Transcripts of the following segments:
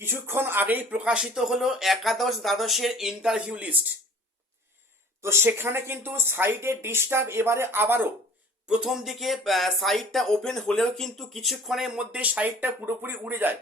কিছুক্ষণ আগেই প্রকাশিত হলো একাদশ দ্বাদশের ইন্টারভিউ লিস্ট। তো সেখানে কিন্তু সাইটে ডিস্টার্ব এবারে আবারও। প্রথম দিকে সাইটটা ওপেন হলেও কিন্তু কিছুক্ষণের মধ্যে সাইটটা পুরোপুরি উড়ে যায়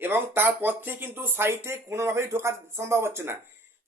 এবং তারপর থেকে কিন্তু সাইটে কোনোভাবেই ঢোকা সম্ভব হচ্ছে না।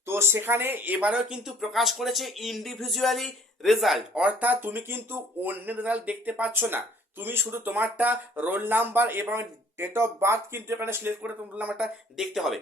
তো সেখানে এবারেও কিন্তু প্রকাশ করেছে ইন্ডিভিজুয়ালি রেজাল্ট অর্থাৎ তুমি কিন্তু অন্য রেজাল্ট দেখতে পাচ্ছ না। তুমি শুধু তোমারটা রোল নাম্বার এবং ডেট অফ বার্থ কিন্তু এখানে সিলেক্ট করে তোমার নাম্বারটা দেখতে হবে।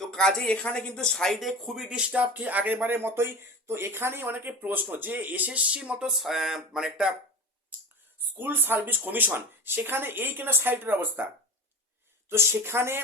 তো কাজে এখানে কিন্তু সাইডে খুবই ডিস্টার্ব ঠিক আগের বারের মতোই। তো এখানেই অনেকে প্রশ্ন যে এসএসসি মতো মানে একটা স্কুল সার্ভিস কমিশন সেখানে এই কেন সাইটের অবস্থা? তো সেখানে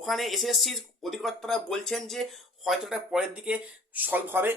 ওখানে এসএসসির অধিকর্তারা বলছেন যে হয়তো এটা পরের দিকে সলভ হবে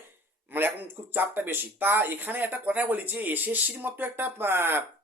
মানে এখন খুব চাপটা বেশি। তা এখানে একটা কথা বলি যে এসএসসির মতো একটা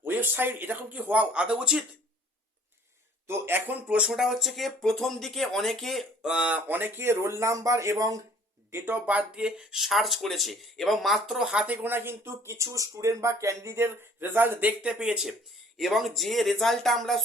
ওয়েবসাইট এরকম কি হওয়া আদৌ উচিত? তো এখন প্রশ্নটা হচ্ছে কি, প্রথম দিকে অনেকে অনেকে রোল নাম্বার এবং ডেট অফ বার্থ দিয়ে সার্চ করেছে এবং মাত্র হাতে গোনা কিন্তু কিছু স্টুডেন্ট বা ক্যান্ডিডেট রেজাল্ট দেখতে পেয়েছে এবং যে রেজাল্টটা আমরা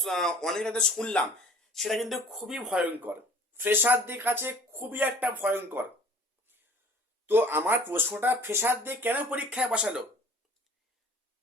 অনেক শুনলাম সেটা কিন্তু খুবই ভয়ঙ্কর। ফ্রেশারদের কাছে খুবই একটা ভয়ঙ্কর। তো আমার প্রশ্নটা ফ্রেশারদের কেন পরীক্ষায় বসালো?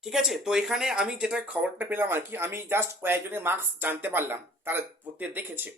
ঠিক আছে? তো এখানে আমি যেটা খবরটা পেলাম আর কি, আমি জাস্ট কয়েকজনের মার্কস জানতে পারলাম, তারা প্রত্যেক দেখেছে।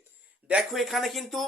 দেখো এখানে কিন্তু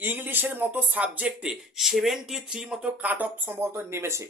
ইংলিশের মতো সাবজেক্টে সেভেন্টি থ্রি মতো কাট অফ সম্ভবত নেমেছে।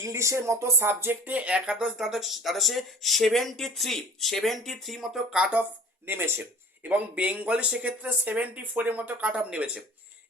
ইংলিশের মতো সাবজেক্টে একাদশ দ্বাদশ, দ্বাদশে সেভেন্টি থ্রি সেভেন্টি থ্রি মতো কাট অফ নেমেছে এবং বেঙ্গলি সেক্ষেত্রে সেভেন্টি ফোরের মতো কাট অফ নেমেছে।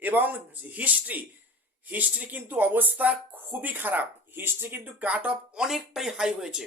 এবং হিস্ট্রি হিস্ট্রি কিন্তু অবস্থা খুবই খারাপ। হিস্ট্রি কিন্তু কাট অফ অনেকটাই হাই হয়েছে।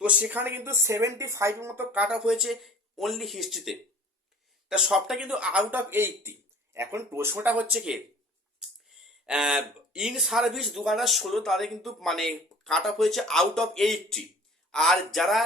তো সেখানে কিন্তু সেভেন্টি ফাইভের মতো কাট অফ হয়েছে অনলি হিস্ট্রিতে তা। সবটা কিন্তু আউট অফ এইটটি এখন প্রশ্নটা হচ্ছে কি ইন সার্ভিস দু হাজার ষোলো তাদের কিন্তু মানে কাট অফ হয়েছে আউট অফ এইটটি আর যারা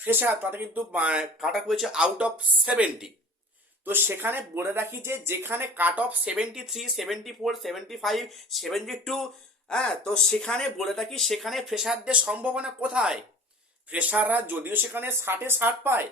ফ্রেশার তাদের কিন্তু কাট অফ হয়েছে আউট অফ সেভেন্টি তো সেখানে বলে রাখি যে যেখানে cut off seventy three seventy four seventy five seventy two হ্যাঁ তো সেখানে বলে রাখি সেখানে ফ্রেশারদের সম্ভাবনা কোথায়? ফ্রেশাররা যদিও সেখানে ষাটে ষাট পায়,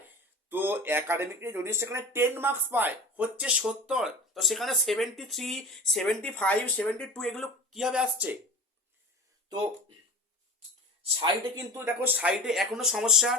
তো একাডেমিকে যদি সেখানে টেন মার্কস পায়, হচ্ছে সত্তর, তো সেখানে seventy three seventy five seventy two এগুলো কীভাবে আসছে? তো সাইডে কিন্তু দেখো সাইডে এখনও সমস্যা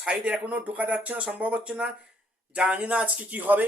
সাইডে এখনও ঢোকা যাচ্ছে না, সম্ভব হচ্ছে না, জানি না আজকে কি হবে।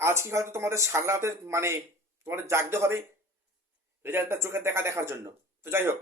আজকে হয়তো তোমাদের সারা মানে তোমাদের জাগতে হবে রেজাল্টটা চোখের দেখা দেখার জন্য। তো যাই হোক,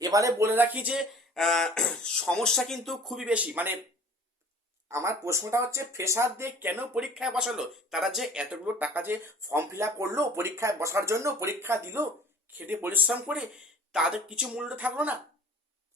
এবারে বলে রাখি যে সমস্যা কিন্তু খুবই বেশি। মানে আমার প্রশ্নটা হচ্ছে ফ্রেশারদের কেন পরীক্ষায় বসালো? তারা যে এতগুলো টাকা যে ফর্ম ফিল আপ করল, পরীক্ষায় বসার জন্য পরীক্ষা দিল, খেটে পরিশ্রম করে, তাদের কিছু মূল্য থাকল না।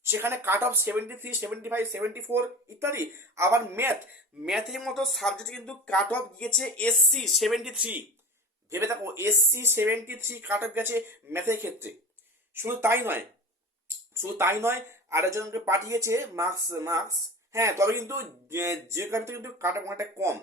সেখানে cut off seventy three seventy five seventy four ইত্যাদি। আবার ম্যাথ ম্যাথের মতো সাবজেক্টে কিন্তু কাট অফ গিয়েছে এসসি সেভেন্টি থ্রি ভেবে দেখো SC seventy three cut off গেছে ম্যাথের ক্ষেত্রে। শুধু তাই নয়, শুধু তাই নয়, আরেকজনকে পাঠিয়েছে মার্কস মার্কস হ্যাঁ তবে কিন্তু জিওগ্রাফিতে কিন্তু কাট অফ অনেকটা কম।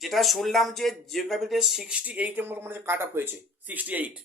যেটা শুনলাম যে জিওগ্রাফিতে সিক্সটি এইটের মতো মানে কাট অফ হয়েছে সিক্সটি এইট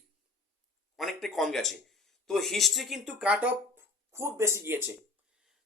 অনেকটাই কম গেছে। তো হিস্ট্রি কিন্তু কাট অফ খুব বেশি গিয়েছে।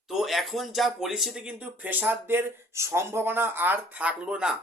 তো এখন যা পরিস্থিতি কিন্তু ফ্রেশারদের সম্ভাবনা আর থাকল না।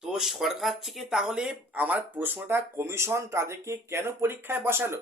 তো সরকার থেকে তাহলে আমার প্রশ্নটা, কমিশন তাদেরকে কেন পরীক্ষায় বসালো?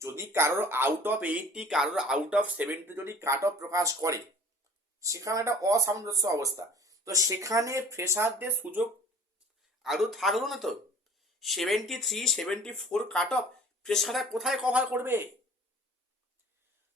যদি কারোর আউট অফ এইটটি কারোর আউট অফ সেভেন্টি যদি কাট অফ প্রকাশ করে, সেখানে একটা অসামঞ্জস্য অবস্থা। তো সেখানে ফ্রেশারদের সুযোগ আদৌ থাকল না তো? Seventy three seventy four cut off ফ্রেশাররা কোথায় কভার করবে?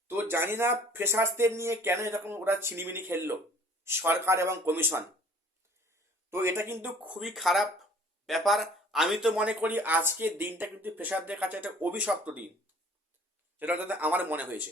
তো জানি না ফ্রেশার্সদের নিয়ে কেন এরকম ওরা ছিনিমিনি খেললো, সরকার এবং কমিশন। তো এটা কিন্তু খুবই খারাপ ব্যাপার। আমি তো মনে করি আজকের দিনটা কিন্তু ফ্রেশারদের কাছে একটা অভিশপ্ত দিন সেটা যাতে আমার মনে হয়েছে।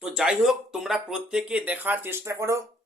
তো যাই হোক, তোমরা প্রত্যেকে দেখার চেষ্টা করো।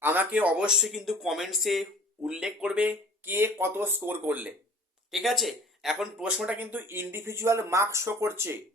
আমাকে অবশ্যই কিন্তু কমেন্টসে উল্লেখ করবে কে কত স্কোর করলে। ঠিক আছে? এখন প্রশ্নটা কিন্তু ইন্ডিভিজুয়াল মার্কস শো করছে।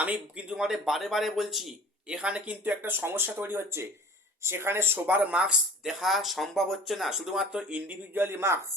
আমি কিন্তু তোমাদের বারে বারে বলছি, এখানে কিন্তু একটা সমস্যা তৈরি হচ্ছে। সেখানে সবার মার্কস দেখা সম্ভব হচ্ছে না, শুধুমাত্র ইন্ডিভিজুয়ালি মার্কস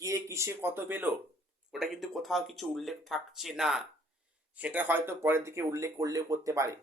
কে কিসে কত পেল, ওটা কিন্তু কোথাও কিছু উল্লেখ থাকছে না। সেটা হয়তো পরের দিকে উল্লেখ করলেও করতে পারে।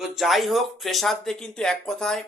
তো যাই হোক, ফ্রেশারদের কিন্তু এক কথায়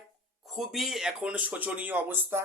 খুবই এখন শোচনীয় অবস্থা।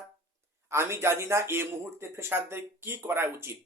আমি জানি না এ মুহূর্তে ফ্রেশারদের কি করা উচিত।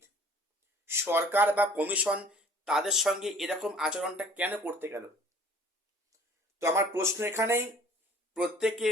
সরকার বা কমিশন তাদের সঙ্গে এরকম আচরণটা কেন করতে গেল? তো আমার প্রশ্ন এখানেই, প্রত্যেকে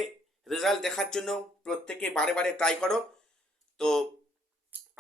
রেজাল্ট দেখার জন্য প্রত্যেকে বারে বারে ট্রাই করো। তো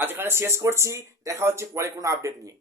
আজ এখানে শেষ করছি, দেখা হচ্ছে পরে কোনো আপডেট নিয়ে।